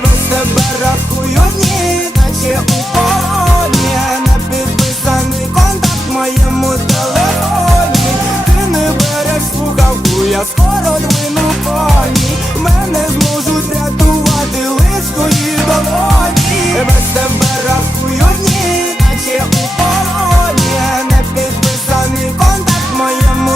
без тебе рахую дні, наче у полоні Не підписаний контакт в моєму телефоні. Ти не береш слухавку, я скоро двину коні Мене зможуть врятувати лиш твої долоні. Без тебе рахую дні, наче у полоні Не підписаний контакт в моєму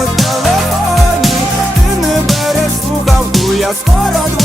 телефоні. Ти не береш слухавку, я скоро двину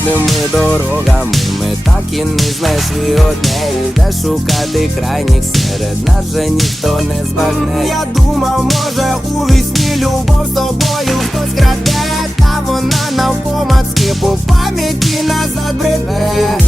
Різними дорогами. Ми так і не знайшли одне. Де шукати крайніх. Серед нас же ніхто не збагне. Я думав, може у вісні любов з тобою хтось краде. Та вона навпомацки по пам'яті назад бреде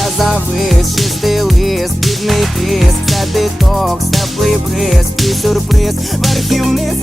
я завис, чистий лист, бідний тиск. Це детокс, теплий бриз, твій сюрприз. Верхів вниз,